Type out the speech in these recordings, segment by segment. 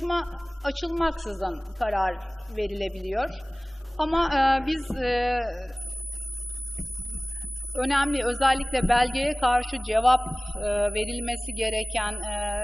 duruşma açılmaksızın karar verilebiliyor. Ama e, biz e, önemli özellikle belgeye karşı cevap e, verilmesi gereken e,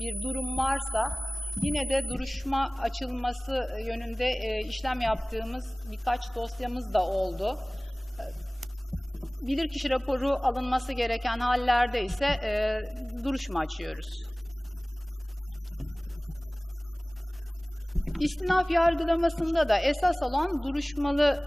bir durum varsa yine de duruşma açılması yönünde e, işlem yaptığımız birkaç dosyamız da oldu. Bilirkişi raporu alınması gereken hallerde ise e, duruşma açıyoruz. İstinaf yargılamasında da esas olan duruşmalı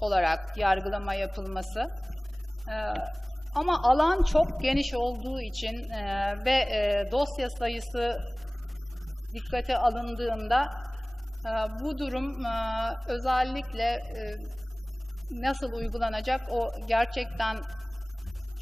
olarak yargılama yapılması. Ee, ama alan çok geniş olduğu için e, ve e, dosya sayısı dikkate alındığında e, bu durum e, özellikle e, nasıl uygulanacak o gerçekten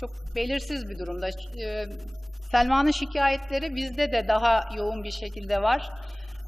çok belirsiz bir durumda. E, Selma'nın şikayetleri bizde de daha yoğun bir şekilde var.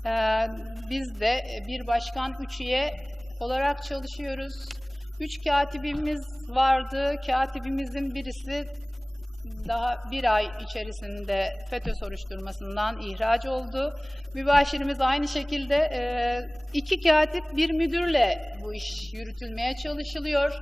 Ee, biz de bir başkan üç üye olarak çalışıyoruz. Üç katibimiz vardı. Katibimizin birisi daha bir ay içerisinde FETÖ soruşturmasından ihraç oldu. Mübaşirimiz aynı şekilde e, iki katip bir müdürle bu iş yürütülmeye çalışılıyor.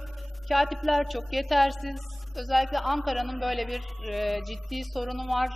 Katipler çok yetersiz. Özellikle Ankara'nın böyle bir e, ciddi sorunu var.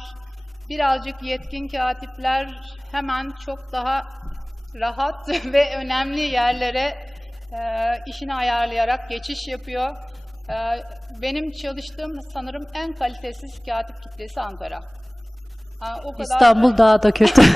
Birazcık yetkin katipler hemen çok daha rahat ve önemli yerlere e, işini ayarlayarak geçiş yapıyor. E, benim çalıştığım sanırım en kalitesiz katip kitlesi Ankara. Ha, o kadar İstanbul daha da kötü.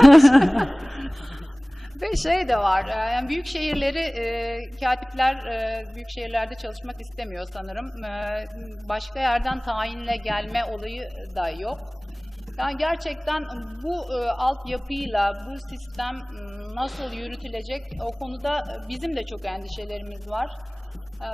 ve şey de var, e, yani büyük şehirleri e, katipler e, büyük şehirlerde çalışmak istemiyor sanırım. E, başka yerden tayinle gelme olayı da yok. Yani gerçekten bu e, altyapıyla bu sistem m, nasıl yürütülecek o konuda bizim de çok endişelerimiz var. E,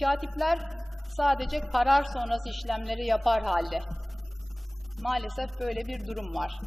katipler sadece karar sonrası işlemleri yapar halde. Maalesef böyle bir durum var.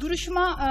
Duruşma e,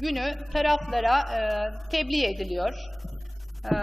günü taraflara e, tebliğ ediliyor. E,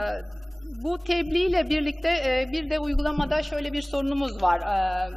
bu tebliğ ile birlikte e, bir de uygulamada şöyle bir sorunumuz var. E,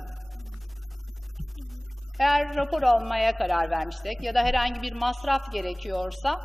eğer rapor almaya karar vermişsek ya da herhangi bir masraf gerekiyorsa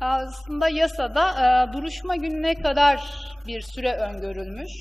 aslında yasada e, duruşma gününe kadar bir süre öngörülmüş.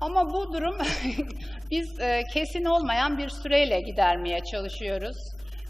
Ama bu durum biz e, kesin olmayan bir süreyle gidermeye çalışıyoruz.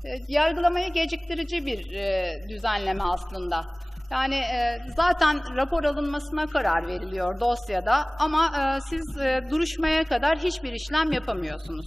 E, yargılamayı geciktirici bir e, düzenleme aslında. Yani e, zaten rapor alınmasına karar veriliyor dosyada ama e, siz e, duruşmaya kadar hiçbir işlem yapamıyorsunuz.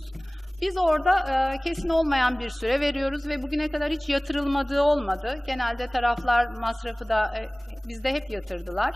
Biz orada e, kesin olmayan bir süre veriyoruz ve bugüne kadar hiç yatırılmadığı olmadı. Genelde taraflar masrafı da e, bizde hep yatırdılar.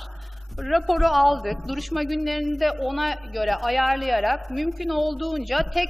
Raporu aldık. Duruşma günlerini de ona göre ayarlayarak mümkün olduğunca tek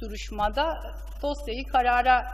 duruşmada dosyayı karara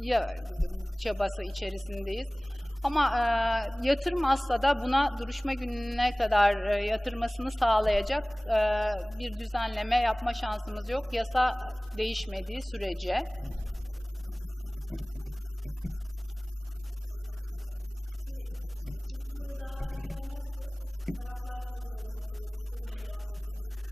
çıkartmaya çabası içerisindeyiz. Ama e, yatırmazsa da buna duruşma gününe kadar e, yatırmasını sağlayacak e, bir düzenleme yapma şansımız yok. Yasa değişmediği sürece.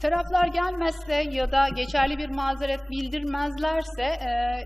Taraflar gelmezse ya da geçerli bir mazeret bildirmezlerse e,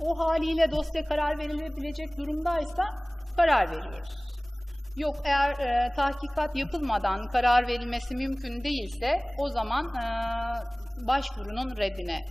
o haliyle dosya karar verilebilecek durumdaysa karar veriyoruz. Yok eğer e, tahkikat yapılmadan karar verilmesi mümkün değilse o zaman e, başvurunun reddine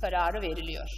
kararı veriliyor.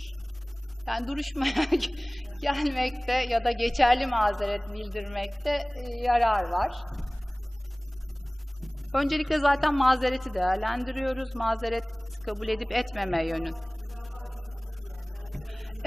Yani duruşmaya gelmekte ya da geçerli mazeret bildirmekte e, yarar var. Öncelikle zaten mazereti değerlendiriyoruz. Mazeret kabul edip etmeme yönün.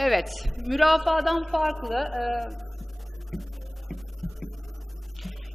Evet, mürafadan farklı. e,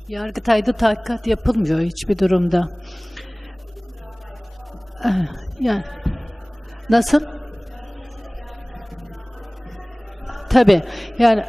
Yargıtay'da tahkikat yapılmıyor hiçbir durumda. Eh, Yani nasıl? Tabii. Yani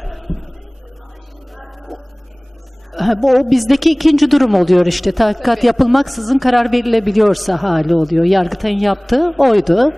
bu o bizdeki ikinci durum oluyor işte. Tahkikat Tabii. yapılmaksızın karar verilebiliyorsa hali oluyor. Yargıtay'ın yaptığı oydu.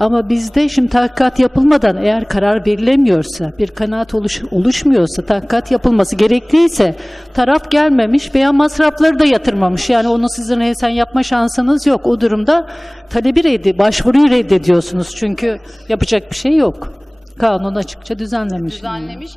Ama bizde şimdi tahkikat yapılmadan eğer karar verilemiyorsa, bir kanaat oluş, oluşmuyorsa, tahkikat yapılması gerekliyse taraf gelmemiş veya masrafları da yatırmamış. Yani onu sizin resen yapma şansınız yok. O durumda talebi reddi, başvuruyu reddediyorsunuz. Çünkü yapacak bir şey yok. Kanun açıkça düzenlemiş. düzenlemiş.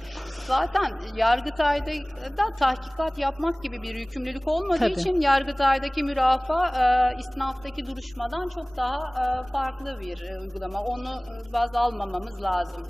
Zaten Yargıtay'da da tahkikat yapmak gibi bir yükümlülük olmadığı Tabii. için Yargıtay'daki mürafa e, isnaftaki duruşmadan çok daha e, farklı bir e, uygulama. Onu e, baz almamamız lazım.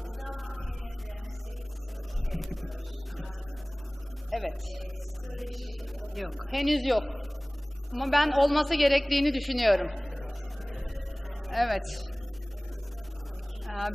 Evet. Yok. Henüz yok. Ama ben olması gerektiğini düşünüyorum. Evet.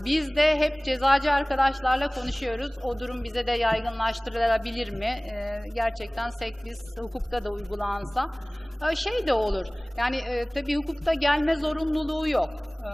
Biz de hep cezacı arkadaşlarla konuşuyoruz. O durum bize de yaygınlaştırılabilir mi? Ee, Gerçekten sekbis hukukta da uygulansa. Ee, Şey de olur, yani e, tabii hukukta gelme zorunluluğu yok. Ee,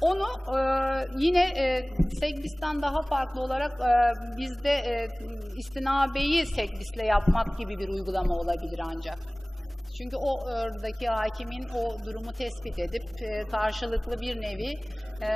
Onu e, yine e, sekbisten daha farklı olarak e, bizde e, istinabeyi sekbisle yapmak gibi bir uygulama olabilir ancak. Çünkü o oradaki hakimin o durumu tespit edip e, karşılıklı bir nevi e,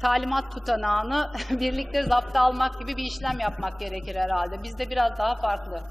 talimat tutanağını birlikte zapta almak gibi bir işlem yapmak gerekir herhalde. Bizde biraz daha farklı.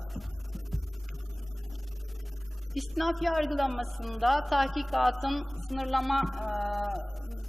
İstinaf yargılamasında tahkikatın sınırlama e,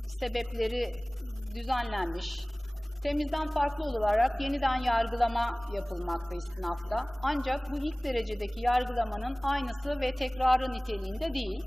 sebepleri düzenlenmiş. Temizden farklı olarak yeniden yargılama yapılmakta istinafta. Ancak bu ilk derecedeki yargılamanın aynısı ve tekrarı niteliğinde değil.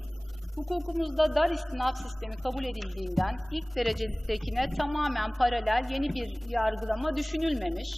Hukukumuzda dar istinaf sistemi kabul edildiğinden ilk derecedekine tamamen paralel yeni bir yargılama düşünülmemiş.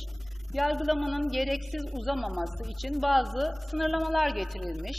Yargılamanın gereksiz uzamaması için bazı sınırlamalar getirilmiş.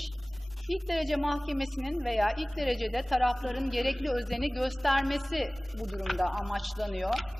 İlk derece mahkemesinin veya ilk derecede tarafların gerekli özeni göstermesi bu durumda amaçlanıyor.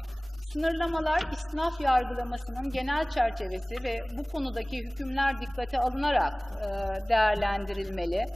Sınırlamalar istinaf yargılamasının genel çerçevesi ve bu konudaki hükümler dikkate alınarak e, değerlendirilmeli.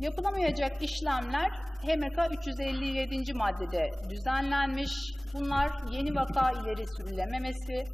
Yapılamayacak işlemler HMK 357. maddede düzenlenmiş. Bunlar yeni vaka ileri sürülememesi,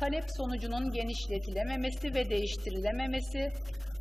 talep sonucunun genişletilememesi ve değiştirilememesi,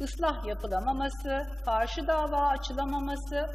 ıslah yapılamaması, karşı dava açılamaması,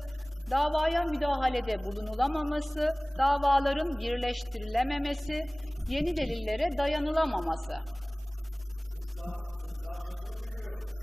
davaya müdahalede bulunulamaması, davaların birleştirilememesi, yeni delillere dayanılamaması.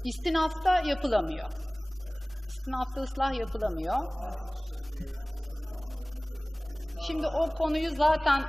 İstinafta yapılamıyor. İstinafta ıslah yapılamıyor. Şimdi o konuyu zaten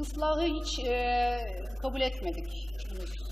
ıslahı hiç e, kabul etmedik henüz.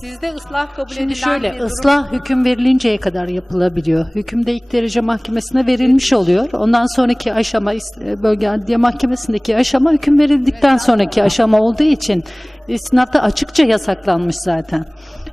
Sizde ıslah kabul Şimdi edilen şöyle, bir durum ıslah hüküm verilinceye kadar yapılabiliyor. Hüküm de ilk derece mahkemesine verilmiş oluyor. Ondan sonraki aşama, ist- bölge adliye mahkemesindeki aşama hüküm verildikten sonraki aşama olduğu için istinafta açıkça yasaklanmış zaten.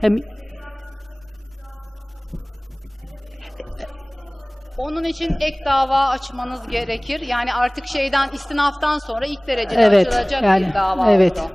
Hem Onun için ek dava açmanız gerekir. Yani artık şeyden istinaftan sonra ilk derecede Evet, açılacak yani, bir dava evet. olur o.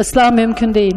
ıslah mümkün değil.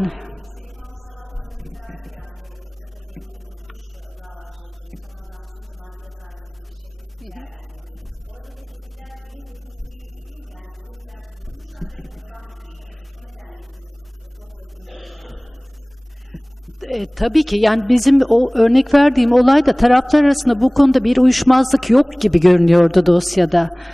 E, tabii ki yani bizim o örnek verdiğim olayda taraflar arasında bu konuda bir uyuşmazlık yok gibi görünüyordu dosyada.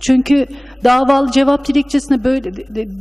Çünkü davalı cevap dilekçesine böyle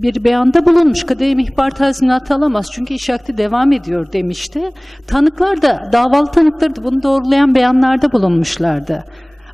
bir beyanda bulunmuş. Kadehim ihbar tazminatı alamaz çünkü iş akdi devam ediyor demişti. Tanıklar da davalı tanıklar da bunu doğrulayan beyanlarda bulunmuşlardı.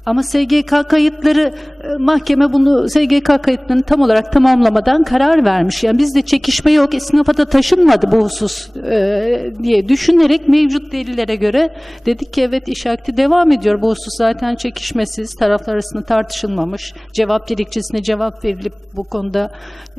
Ama SGK kayıtları e, mahkeme bunu SGK kayıtlarını tam olarak tamamlamadan karar vermiş. Yani bizde çekişme yok, isnafa da taşınmadı bu husus e, diye düşünerek mevcut delillere göre dedik ki evet iş akdi devam ediyor. Bu husus zaten çekişmesiz, taraflar arasında tartışılmamış. Cevap dilekçesine cevap verilip bu konuda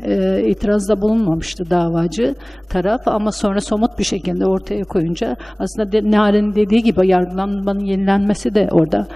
e, itirazda bulunmamıştı davacı taraf ama sonra somut bir şekilde ortaya koyunca aslında de, Nare'nin dediği gibi yargılanmanın yenilenmesi de orada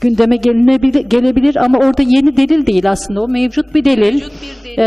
gündeme gelinebilir, gelebilir ama orada yeni delil değil aslında. O mevcut bir delil. Mevcut bir delil.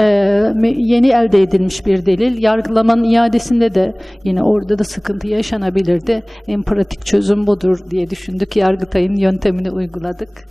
Me- yeni elde edilmiş bir delil. Yargılamanın iadesinde de yine orada da sıkıntı yaşanabilirdi. En pratik çözüm budur diye düşündük. Yargıtay'ın yöntemini uyguladık.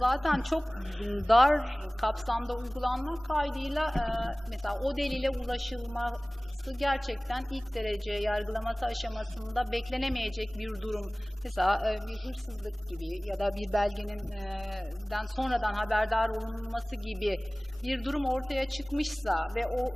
Zaten çok dar kapsamda uygulanmak kaydıyla e, mesela o delile ulaşılması gerçekten ilk derece yargılaması aşamasında beklenemeyecek bir durum. Mesela e, bir hırsızlık gibi ya da bir belgenin e, sonradan haberdar olunması gibi bir durum ortaya çıkmışsa ve o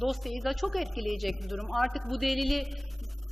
dosyayı da çok etkileyecek bir durum. Artık bu delili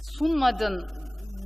sunmadın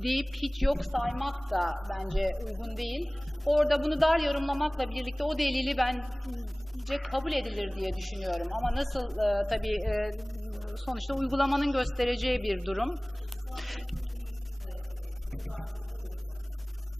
deyip hiç yok saymak da bence uygun değil. Orada bunu dar yorumlamakla birlikte o delili bence kabul edilir diye düşünüyorum. Ama nasıl e, tabii e, sonuçta uygulamanın göstereceği bir durum.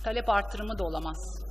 Talep artırımı da olamaz.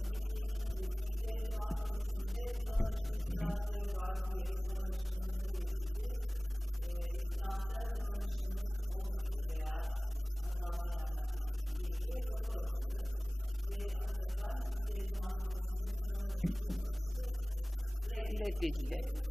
reddedildi.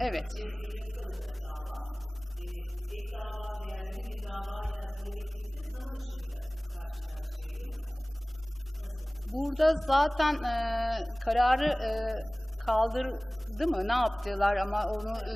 Evet. Burada zaten e, kararı e, kaldırdı mı? Ne yaptılar ama onu e,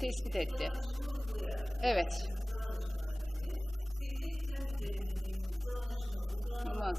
tespit etti. Evet. Olmaz.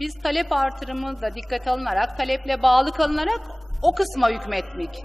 biz talep artırımı da dikkate alınarak, taleple bağlı kalınarak o kısma hükmetmek.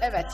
Evet.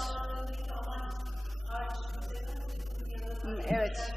Evet.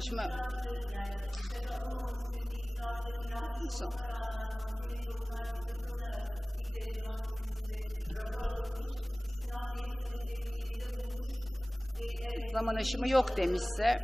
Şimdi. Zaman aşımı yok demişse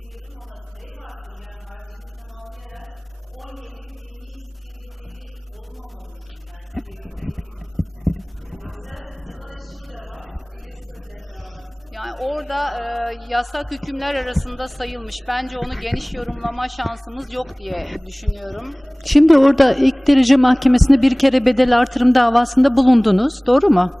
Yani orada e, yasak hükümler arasında sayılmış. Bence onu geniş yorumlama şansımız yok diye düşünüyorum. Şimdi orada ilk derece mahkemesinde bir kere bedel artırım davasında bulundunuz. Doğru mu?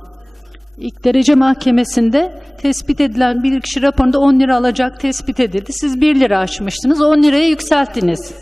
İlk derece mahkemesinde tespit edilen bir kişi raporunda 10 lira alacak tespit edildi. Siz 1 lira aşmıştınız. 10 liraya yükselttiniz.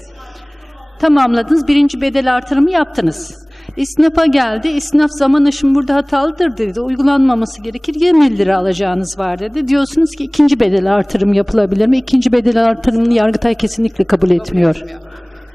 Tamamladınız. Birinci bedel artırımı yaptınız. İsnaf'a geldi. İsnaf zaman aşımı burada hatalıdır dedi. Uygulanmaması gerekir. 20 lira alacağınız var dedi. Diyorsunuz ki ikinci bedel artırım yapılabilir mi? İkinci bedel artırımını Yargıtay kesinlikle kabul etmiyor.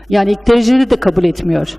Yani ilk dereceli de kabul etmiyor.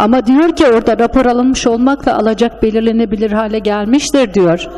Ama diyor ki orada rapor alınmış olmakla alacak belirlenebilir hale gelmiştir diyor.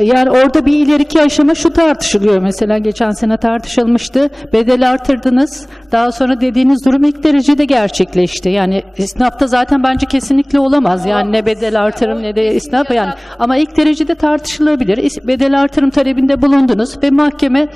Yani orada bir ileriki aşama şu tartışılıyor mesela geçen sene tartışılmıştı. Bedel artırdınız. Daha sonra dediğiniz durum ilk derecede gerçekleşti. Yani isnafta zaten bence kesinlikle olamaz. Yani ne bedel artırım ne de isnaf yani ama ilk derecede tartışılabilir. Bedel artırım talebinde bulundunuz ve mahkeme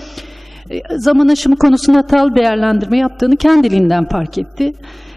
zaman aşımı konusunda hatalı değerlendirme yaptığını kendiliğinden fark etti.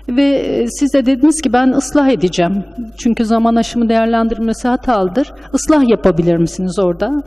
Ve e, siz de dediniz ki ben ıslah edeceğim. Çünkü zaman aşımı değerlendirmesi hatalıdır. Islah yapabilir misiniz orada?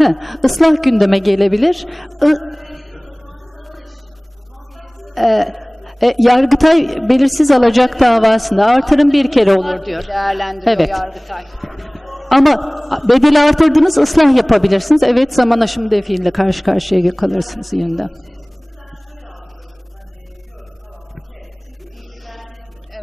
Ee, ıslah gündeme gelebilir. Ee, e, Yargıtay belirsiz alacak davasında artırım bir kere olur diyor. Değerlendiriyor Evet. Yargıtay. Ama bedeli artırdınız ıslah yapabilirsiniz. Evet zaman aşımı defiyle karşı karşıya kalırsınız yeniden.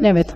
Evet. Evet,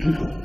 Ama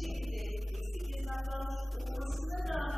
şekilde eksik hesaplanmış olmasına da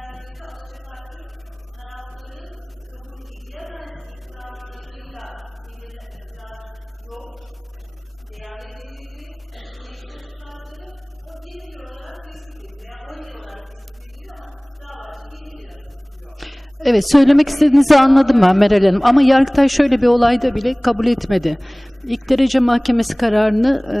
söylemek istediğinizi anladım ben Meral Hanım. Ama Yargıtay şöyle bir olayda bile kabul etmedi. İlk derece mahkemesi kararını e,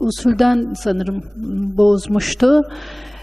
usulden sanırım bozmuştu.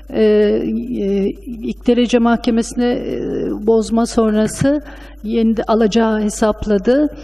E, e, ilk derece mahkemesine e, bozma sonrası yeni alacağı hesapladı.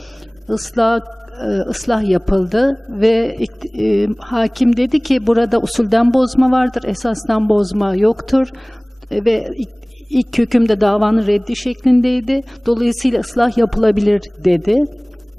Islah e, ıslah yapıldı ve e, hakim dedi ki burada usulden bozma vardır, esasdan bozma yoktur E, ve ilk, hükümde davanın reddi şeklindeydi. Dolayısıyla ıslah yapılabilir dedi.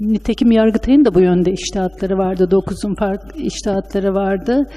Nitekim Yargıtay'ın da bu yönde iştihatları vardı. 9'un farklı iştihatları vardı.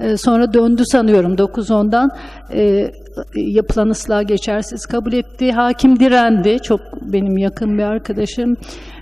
E, sonra döndü sanıyorum 9-10'dan e, yapılan ıslah geçersiz kabul etti. Hakim direndi. Çok benim yakın bir arkadaşım.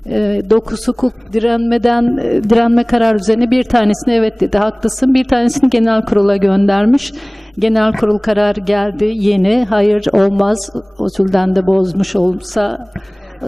E, 9 hukuk direnmeden e, direnme kararı üzerine bir tanesini evet dedi haklısın. Bir tanesini genel kurula göndermiş. Genel kurul kararı geldi yeni. Hayır olmaz. Usulden de bozmuş olsa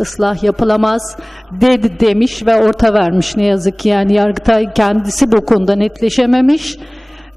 ıslah yapılamaz dedi demiş ve orta vermiş ne yazık ki yani Yargıtay kendisi bu konuda netleşememiş.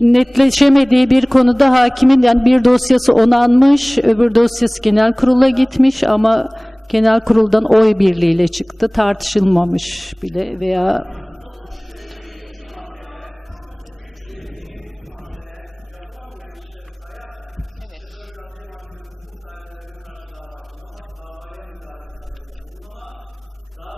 Netleşemediği bir konuda hakimin yani bir dosyası onanmış, öbür dosyası genel kurula gitmiş ama genel kuruldan oy birliğiyle çıktı. Tartışılmamış bile veya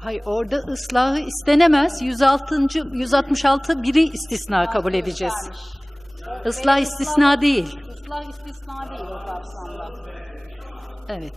Hayır orada ıslahı istenemez. 106. 166 biri istisna kabul edeceğiz. Islah istisna değil. Islah istisna değil o kapsamda. Evet.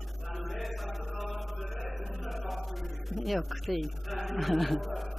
Yok değil.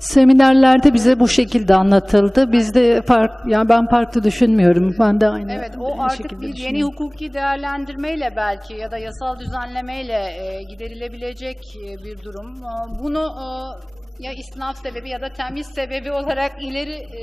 Seminerlerde bize bu şekilde anlatıldı. Biz de fark, yani ben farklı düşünmüyorum. Ben de aynı Evet, o artık bir yeni hukuki değerlendirmeyle belki ya da yasal düzenlemeyle e, giderilebilecek e, bir durum. E, Bunu e, ya isnaf sebebi ya da temiz sebebi olarak ileri e,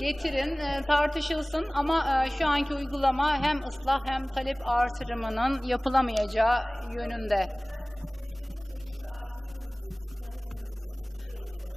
getirin, e, tartışılsın ama e, şu anki uygulama hem ıslah hem talep artırımının yapılamayacağı yönünde.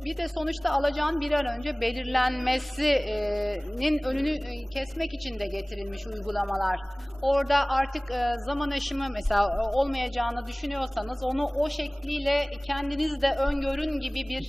Bir de sonuçta alacağın bir an önce belirlenmesinin önünü e, kesmek için de getirilmiş uygulamalar. Orada artık e, zaman aşımı mesela e, olmayacağını düşünüyorsanız onu o şekliyle kendiniz de öngörün gibi bir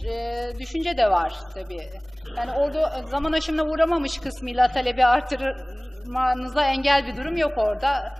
düşünce de var tabii. Yani orada zaman aşımına uğramamış kısmıyla talebi artırmanıza engel bir durum yok orada.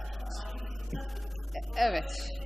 Evet.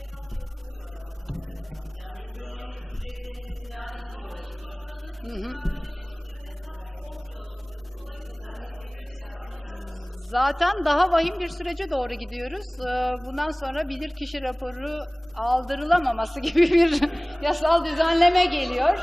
Zaten daha vahim bir sürece doğru gidiyoruz. Ee, Bundan sonra bilirkişi raporu aldırılamaması gibi bir yasal düzenleme geliyor.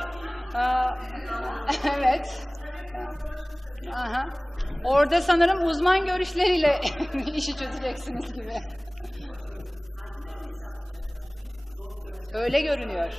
Ee, Evet. Aha. Orada sanırım uzman görüşleriyle işi çözeceksiniz gibi. Öyle görünüyor.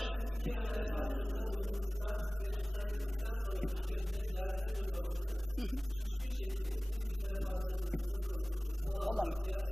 Olamıyor.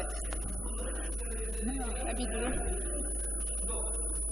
Evet. Ha, Bir durum.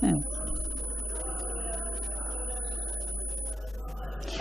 Evet.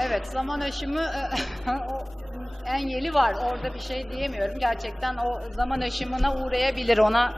Evet, zaman aşımı e, o engeli var. Orada bir şey diyemiyorum. Gerçekten o zaman aşımına uğrayabilir ona.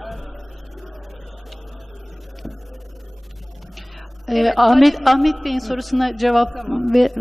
Ee, Evet, Ahmet Ahmet Bey'in sorusuna cevap Tamam. ve-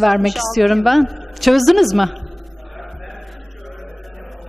vermek istiyorum ben. Çözdünüz mü?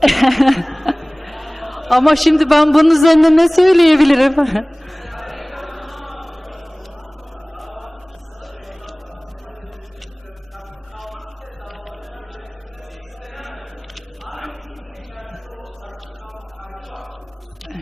Ama şimdi ben bunun üzerine ne söyleyebilirim?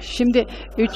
Şimdi üç,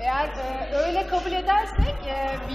Eğer e, öyle kabul edersek e,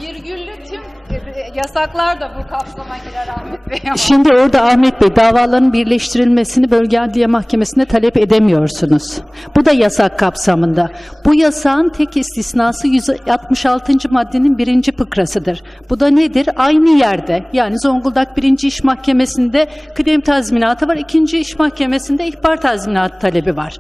virgüllü tüm e, yasaklar da bu kapsama girer Ahmet Bey. ama- Şimdi orada Ahmet Bey davaların birleştirilmesini bölge adliye mahkemesinde talep edemiyorsunuz. Bu da yasak kapsamında. Bu yasağın tek istisnası 166. maddenin birinci fıkrasıdır. Bu da nedir? Aynı yerde yani Zonguldak birinci İş Mahkemesi'nde kıdem tazminatı var. ikinci İş Mahkemesi'nde ihbar tazminatı talebi var.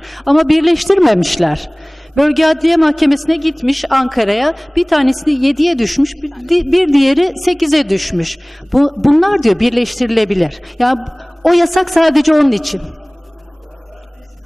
Ama birleştirmemişler. Bölge Adliye Mahkemesi'ne gitmiş Ankara'ya. Bir tanesi 7'ye düşmüş, bir, di- bir diğeri 8'e düşmüş. Bu, bunlar diyor birleştirilebilir. Ya bu- o yasak sadece onun için.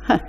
Heh.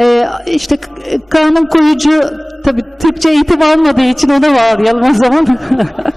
Ee, işte k- kanun koyucu tabii Türkçe eğitim almadığı için ona bağlayalım o zaman.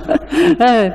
evet.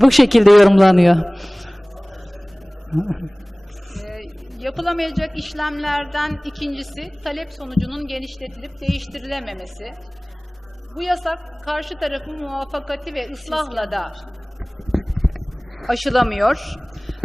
Bu şekilde yorumlanıyor. Yapılamayacak işlemlerden ikincisi talep sonucunun genişletilip değiştirilememesi. Bu yasak karşı tarafın muvaffakati ve ıslahla da aşılamıyor.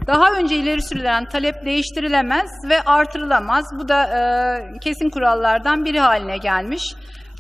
Daha önce ileri sürülen talep değiştirilemez ve artırılamaz. Bu da e, kesin kurallardan biri haline gelmiş.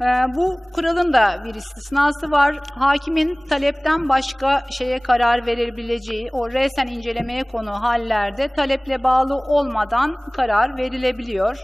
E, bu kuralın da bir istisnası var. Hakimin talepten başka şeye karar verebileceği, o resen incelemeye konu hallerde taleple bağlı olmadan karar verilebiliyor.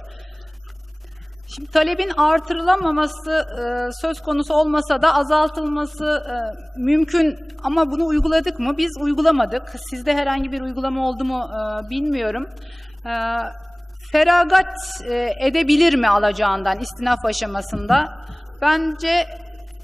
Şimdi talebin artırılamaması e, söz konusu olmasa da azaltılması e, mümkün ama bunu uyguladık mı? Biz uygulamadık. Sizde herhangi bir uygulama oldu mu e, bilmiyorum. E, feragat e, edebilir mi alacağından istinaf aşamasında? Bence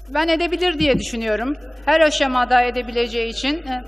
ben edebilir diye düşünüyorum. Her aşamada edebileceği için. E,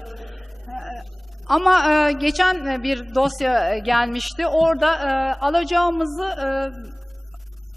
ama e, geçen e, bir dosya gelmişti. Orada alacağımızı e,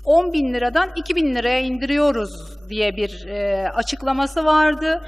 10 bin liradan 2 bin liraya indiriyoruz diye bir açıklaması vardı.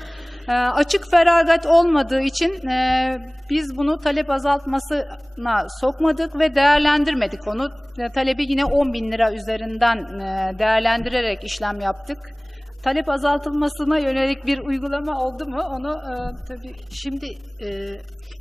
E, açık feragat olmadığı için e, biz bunu talep azaltmasına sokmadık ve değerlendirmedik onu. E, talebi yine 10 bin lira üzerinden e, değerlendirerek işlem yaptık. Talep azaltılmasına yönelik bir uygulama oldu mu? Onu e, tabii Şimdi e,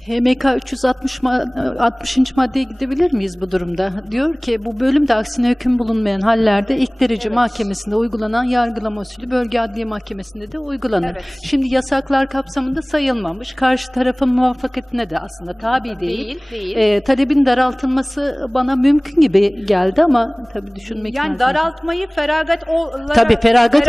HMK 360 ma- 60. maddeye gidebilir miyiz bu durumda? Diyor ki bu bölümde aksine hüküm bulunmayan hallerde ilk derece mahkemesinde uygulanan yargılama usulü bölge adliye mahkemesinde de uygulanır. Evet. Şimdi yasaklar kapsamında sayılmamış. Karşı tarafın muvaffakatine de aslında tabi değil. Değil, değil. E, talebin daraltılması bana mümkün gibi geldi ama tabii düşünmek Yani lazım. daraltmayı feragat olarak... Tabii feragat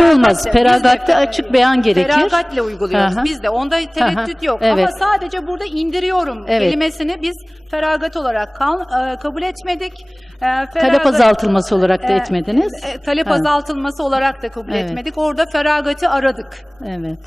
olmaz. Biz de Feragatte fe- açık beyan gerekir. Feragatle uyguluyoruz Aha. biz de. Onda tereddüt Aha, yok. evet. Ama sadece burada indiriyorum Evet. kelimesini biz feragat olarak kal- e, kabul etmedik. E, Talep feragat- azaltılması olarak da e, etmediniz. e, talep Ha. azaltılması olarak da kabul Evet. etmedik. Orada feragatı aradık. Evet.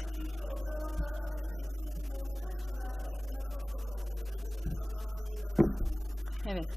Evet.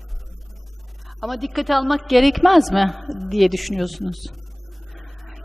Ama dikkate almak gerekmez mi diye düşünüyorsunuz?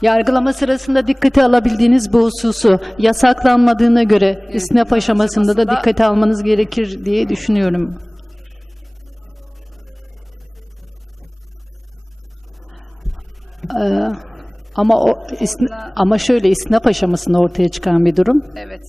Yargılama sırasında dikkate alabildiğiniz bu hususu yasaklanmadığına göre istinaf aşamasında da dikkate almanız gerekir diye düşünüyorum. Ee, ama o ama şöyle istinaf aşamasında ortaya çıkan bir durum. Evet.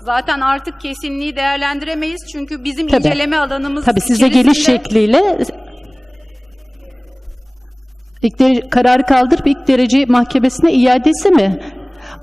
Zaten artık kesinliği değerlendiremeyiz çünkü bizim Tabii. inceleme alanımız Tabii size geliş şekliyle ilk derece, kararı kaldırıp ilk derece mahkemesine iadesi mi?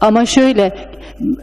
Ama şöyle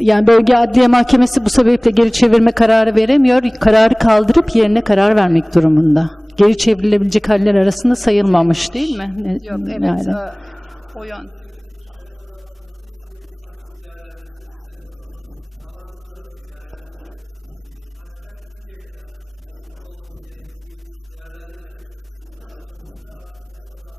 yani bölge adliye mahkemesi bu sebeple geri çevirme kararı veremiyor. Kararı kaldırıp yerine karar vermek durumunda. Geri çevrilebilecek haller arasında sayılmamış değil mi? Yok evet yani. e, o yön.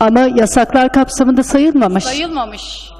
Ama yasaklar kapsamında sayılmamış. Sayılmamış.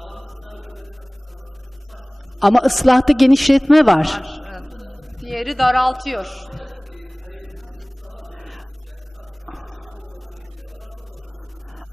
Ama ıslahta genişletme var. Diğeri daraltıyor.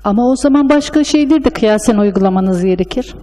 Ama o zaman başka şeyleri de kıyasen uygulamanız gerekir.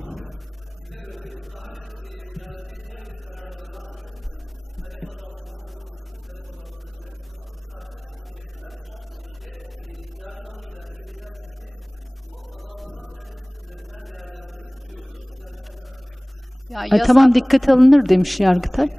Ya Ay, yasak- tamam dikkate alınır demiş Yargıtay.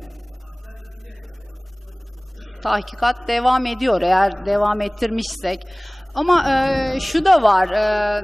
tahkikat devam ediyor eğer devam ettirmişsek. Ama e, şu da var, e,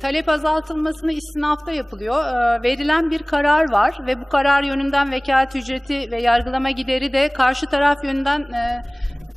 talep azaltılmasını istinafta yapılıyor. E, verilen bir karar var ve bu karar yönünden vekalet ücreti ve yargılama gideri de karşı taraf yönünden e,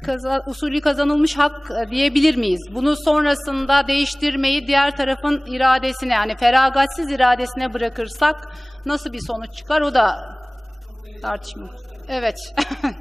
kaza, usulü kazanılmış hak e, diyebilir miyiz? Bunu sonrasında değiştirmeyi diğer tarafın iradesine yani feragatsiz iradesine bırakırsak nasıl bir sonuç çıkar o da tartışma. Evet.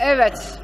Evet.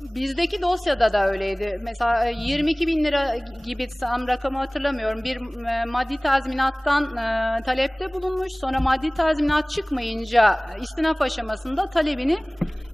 Bizdeki dosyada da öyleydi. Mesela e, 22 bin lira gibi tam rakamı hatırlamıyorum. Bir e, maddi tazminattan e, talepte bulunmuş. Sonra maddi tazminat çıkmayınca istinaf aşamasında talebini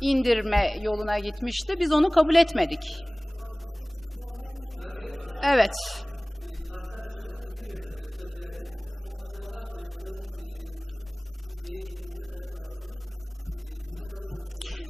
indirme yoluna gitmişti. Biz onu kabul etmedik. Evet.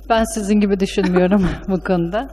Ben sizin gibi düşünmüyorum bu konuda.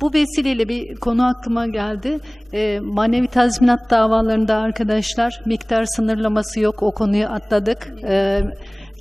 Bu vesileyle bir konu aklıma geldi. Ee, manevi tazminat davalarında arkadaşlar miktar sınırlaması yok. O konuyu atladık. Ee,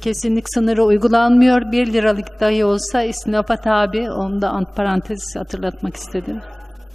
kesinlik sınırı uygulanmıyor. Bir liralık dahi olsa istinafa tabi. Onu da ant parantez hatırlatmak istedim.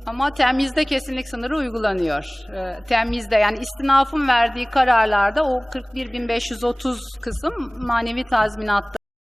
Ama temizde kesinlik sınırı uygulanıyor. Ee, temizde yani istinafın verdiği kararlarda o 41.530 kısım manevi tazminatta